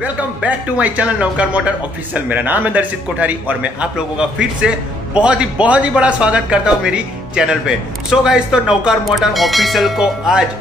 Welcome back to my channel Naukar motor official. मेरा नाम है दर्शित कोठारी और मैं आप लोगों का फिर से बहुत ही बहुत ही बड़ा स्वागत करता हूँ मेरी चैनल पे। सो so गाइस तो नौकर मोटर ऑफिशियल को आज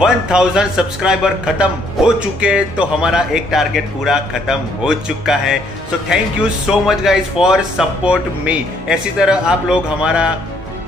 1000 सब्सक्राइबर खत्म हो चुके तो हमारा एक टारगेट पूरा खत्म हो चुका है। So thank you so much guys for support me ऐसी तरह आप लोग हमारा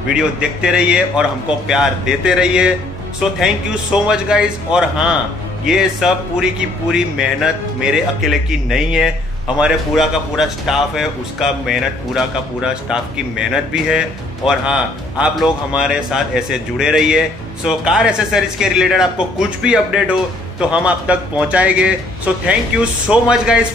वीडियो देखते रहिए और हमको प्यार देते रहिए। So thank you so much guys और हाँ ये सब पूरी की पूरी मेहनत मेरे अकेले की नहीं है। हमारे पूरा का पूरा स्टाफ है, उसका मेहनत, पूरा का पूरा स्टाफ की मेहनत भी है। और हाँ आप लोग हमारे साथ ऐसे जुड़े रहिए। सो कार एसेसरीज के रिलेटेड आपको कुछ भी अपडेट हो तो हम आप तक पहुंचाएँगे। So thank you so much guys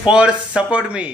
for support me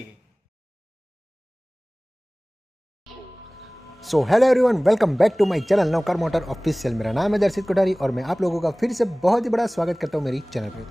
so hello everyone welcome back to my channel Naukar motor official मेरा नाम है दर्शित कोठारी और मैं आप लोगों का फिर से बहुत ही बड़ा स्वागत करता हूँ मेरी चैनल पे।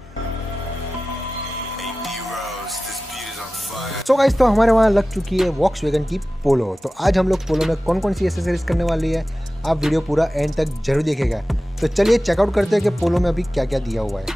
सो गाइस तो हमारे वहाँ लग चुकी है वॉक्स वेगन की पोलो तो आज हम लोग पोलो में कौन कौन सी एसेसरीज करने वाली है, आप वीडियो पूरा एंड तक ज़रूर देखेगा। तो चलिए चेकआउट करते हैं कि पोलो में अभी क्या क्या दिया हुआ है।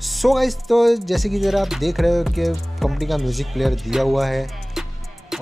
सो so गाइस तो जैसे कि जरा आप देख रहे हो कि कंपनी का म्यूज़िक प्लेयर दिया हुआ है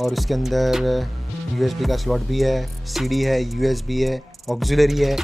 और उसके अंदर यूएसबी का स्लॉट भी है सीडी है यूएसबी है ऑक्सिलरी है,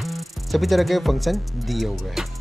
सभी तरह के फ़ंक्शन दिए हुए हैं।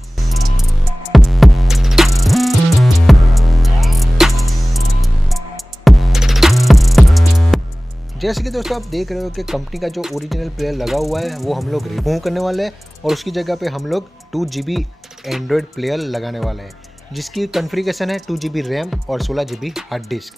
जैसे कि दोस्तों आप देख रहे हो कि कंपनी का जो ओरिजिनल प्लेयर लगा हुआ है, वो हम लोग रिमूव करने वाले हैं और उसकी जगह पे हम लोग two G B android player लगाने वाले हैं, जिसकी कन्फिगेशन है टू जी बी रैम और सोलह G B hard disk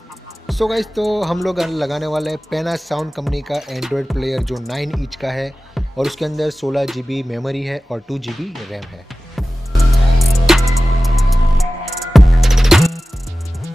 so guys तो हम लोग लगाने वाले हैं पेना साउंड कंपनी का एंड्रॉयड प्लेयर जो नाइन इंच का है और उसके अंदर सोलह जी बी मेमोरी है और टू जी रैम है।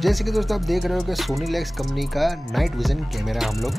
जैसे कि दोस्तों आप देख रहे हो कि सोनी लेक्स कंपनी का नाइट विजन कैमरा हम लोग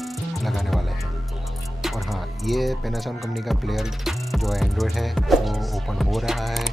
लगाने वाले हैं। और हाँ ये पेनासोन कंपनी का प्लेयर जो एंड्रॉयड है, वो ओपन हो रहा है।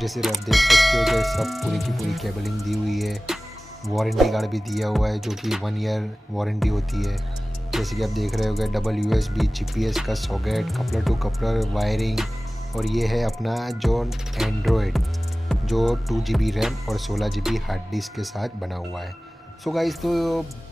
जैसे आप देख सकते हो कि सब पूरी की पूरी केबलिंग दी हुई है। वारंटी कार्ड भी दिया हुआ है जो कि वन ईयर वारंटी होती है। जैसे कि आप देख रहे हो गए double U S B G P S का socket coupler to coupler wiring और ये है अपना जो एंड्रॉयड जो टू जी बी रैम और सोलह जी बी हार्ड डिस्क के साथ बना हुआ है। सो so गाइस तो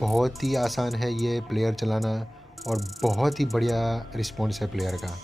बहुत ही आसान है ये प्लेयर चलाना और बहुत ही बढ़िया रिस्पॉन्स है प्लेयर का।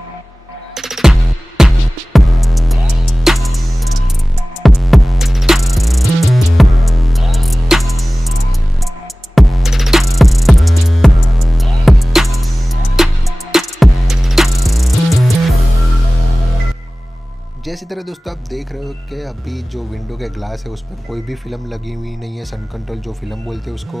जैसी तरह दोस्तों आप देख रहे हो कि अभी जो विंडो के ग्लास है, उस पर कोई भी फ़िल्म लगी हुई नहीं है सन कंट्रोल जो फ़िल्म बोलते हैं उसको।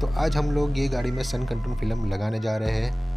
तो आज हम लोग ये गाड़ी में सन कंट्रोल फ़िल्म लगाने जा रहे हैं।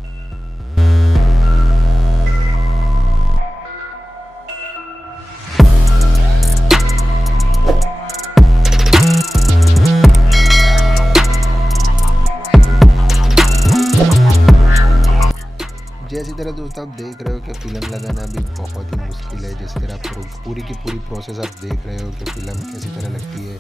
जैसी तरह दोस्तों आप देख रहे हो कि फ़िल्म लगाना भी बहुत ही मुश्किल है, जिस तरह पूरी की पूरी प्रोसेस आप देख रहे हो कि फ़िल्म कैसी तरह लगती है,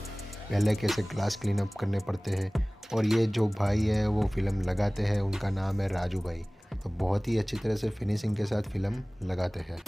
पहले कैसे ग्लास क्लीन अप करने पड़ते हैं, और ये जो भाई है, वो फ़िल्म लगाते हैं, उनका नाम है राजू भाई। तो बहुत ही अच्छी तरह से फिनिशिंग के साथ फ़िल्म लगाते हैं।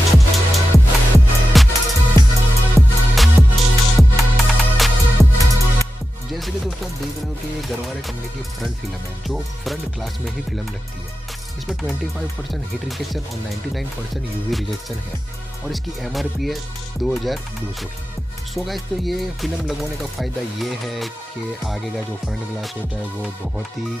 हीट रिजेक्शन और 99 परसेंट यू रिजेक्शन है और इसकी एमआरपी है दो हज़ार दो सौ की। सो गाइस तो ये फ़िल्म लगवाने का फ़ायदा ये है कि आगे का जो फ्रंट ग्लास होता है, वो बहुत ही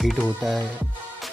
हीट होता है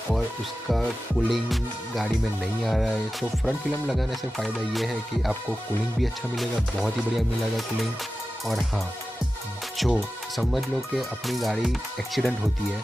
और उसका कूलिंग गाड़ी में नहीं आ रहा है। तो फ्रंट फ़िल्म लगाने से फ़ायदा ये है कि आपको कूलिंग भी अच्छा मिलेगा, बहुत ही बढ़िया मिलेगा कूलिंग और हाँ जो समझ लो कि अपनी गाड़ी एक्सीडेंट होती है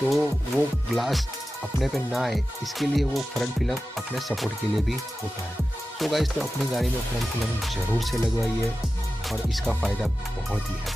तो वो ग्लास अपने पे ना आए, इसके लिए वो फ्रंट फ़िल्म अपने सपोर्ट के लिए भी होता है। तो गाइस तो अपनी गाड़ी में फ्रंट फ़िल्म ज़रूर से लगवाइए और इसका फ़ायदा बहुत ही है।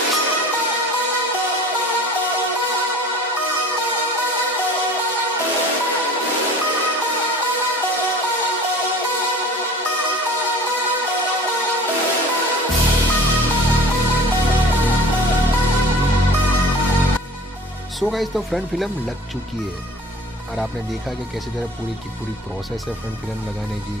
सो गाइस तो फ्रंट फ़िल्म लग चुकी है। और आपने देखा कि कैसे तरह पूरी की पूरी प्रोसेस है फ्रंट फ़िल्म लगाने की।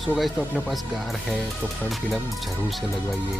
सो गाइस तो अपने पास कार है तो फ्रंट फ़िल्म ज़रूर से लगवाइए।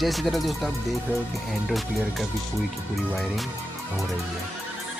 जैसी तरह दोस्तों आप देख रहे हो कि एंड्रॉयड प्लेयर का भी पूरी की पूरी वायरिंग हो रही है।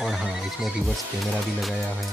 और हाँ इसमें रिवर्स कैमरा भी लगाया है।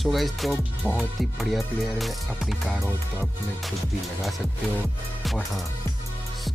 सो गाइस तो बहुत ही बढ़िया प्लेयर है अपनी कार हो तो अपने खुद भी लगा सकते हो। और हाँ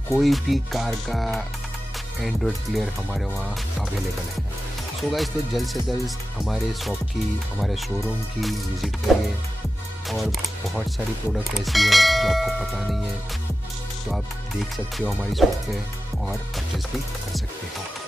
कोई भी कार का एंड्रॉयड प्लेयर हमारे वहाँ अवेलेबल है। सो गाइस तो जल्द से जल्द हमारे शॉप की, हमारे शोरूम की विज़िट करिए और बहुत सारी प्रोडक्ट ऐसी है जो आपको पता नहीं है तो आप देख सकते हो हमारी शॉप पे और परचेज भी कर सकते हो।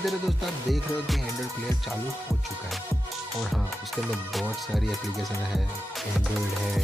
जैसे तरह दोस्तों, आप देख रहे हो कि एंड्रॉयड प्लेयर चालू हो चुका है। और हाँ उसके अंदर बहुत सारी एप्लीकेशन है। एंड्रॉयड है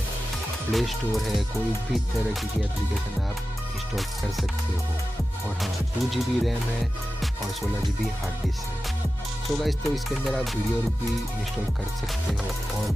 प्ले स्टोर है, कोई भी तरह की एप्लीकेशन आप इंस्टॉल कर सकते हो। और हाँ टू जी बी रैम है और सोलह जी बी हार्ड डिस्क है। सो गाइस तो इसके अंदर आप वीडियो भी इंस्टॉल कर सकते हो और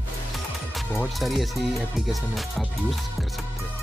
बहुत सारी ऐसी एप्लीकेशन आप यूज़ कर सकते हो।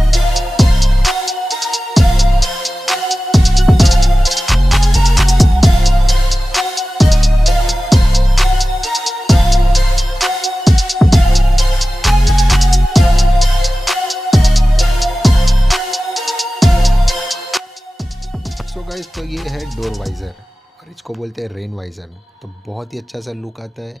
इसको बोलते हैं रेन वाइज़र तो बहुत ही अच्छा सा लुक आता है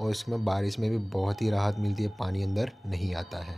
और इसमें बारिश में भी बहुत ही राहत मिलती है, पानी अंदर नहीं आता है।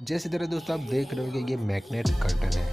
जैसे तरह दोस्तों आप देख रहे हो कि ये मैग्नेट कर्टन है,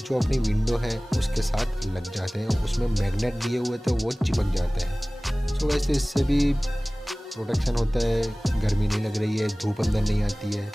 जो अपनी विंडो है उसके साथ लग जाते हैं, उसमें मैग्नेट दिए हुए तो वो चिपक जाते हैं। सो वैसे इससे भी प्रोटेक्शन होता है, गर्मी नहीं लग रही है, धूप अंदर नहीं आती है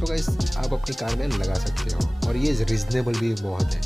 सो गाइस आप अपनी कार में लगा सकते हो, और ये रिजनेबल भी बहुत है।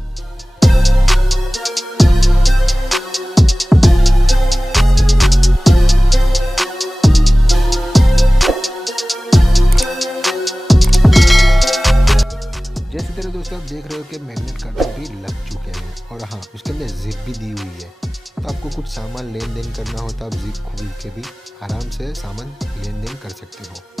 जैसी तरह दोस्तों आप देख रहे हो कि मैग्नेट कार्ड भी लग चुके हैं, और हाँ उसके अंदर जिप भी दी हुई है। तो आपको कुछ सामान लेन देन करना हो तो आप जिप खोल के भी आराम से सामान लेन देन कर सकते हो।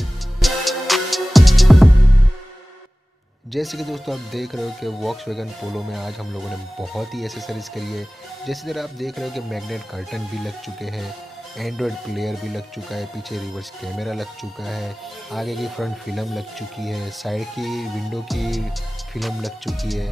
जैसे कि दोस्तों आप देख रहे हो कि वॉक्स वैगन पोलो में आज हम लोगों ने बहुत ही एसेसरीज करी है। जैसे तरह आप देख रहे हो कि मैग्नेट कर्टन भी लग चुके हैं एंड्रॉयड प्लेयर भी लग चुका है, पीछे रिवर्स कैमरा लग चुका है, आगे की फ्रंट फ़िल्म लग चुकी है साइड की विंडो की फ़िल्म लग चुकी है।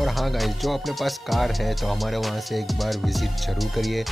और हाँ गाइस जो अपने पास कार है तो हमारे वहाँ से एक बार विज़िट ज़रूर करिए।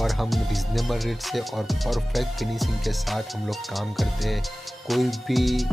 और हम रिजनेबल रेट से और परफेक्ट फिनिशिंग के साथ हम लोग काम करते हैं। कोई भी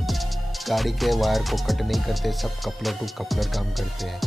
गाड़ी के वायर को कट नहीं करते, सब कपलर टू कपलर काम करते हैं।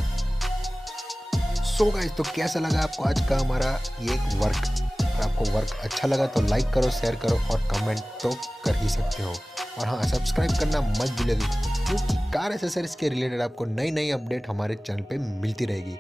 सो so गाइस तो कैसा लगा आपको आज का हमारा ये वर्क अगर आपको वर्क अच्छा लगा तो लाइक करो शेयर करो और कमेंट तो कर ही सकते हो। और हाँ सब्सक्राइब करना मत भूलिएगा, क्योंकि कार एसेसरीज के रिलेटेड आपको नई नई अपडेट हमारे चैनल पे मिलती रहेगी।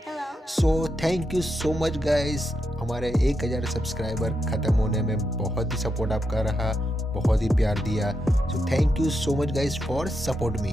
So thank you so much guys हमारे एक हज़ार सब्सक्राइबर ख़त्म होने में बहुत ही सपोर्ट आपका रहा, बहुत ही प्यार दिया। So thank you so much guys for support me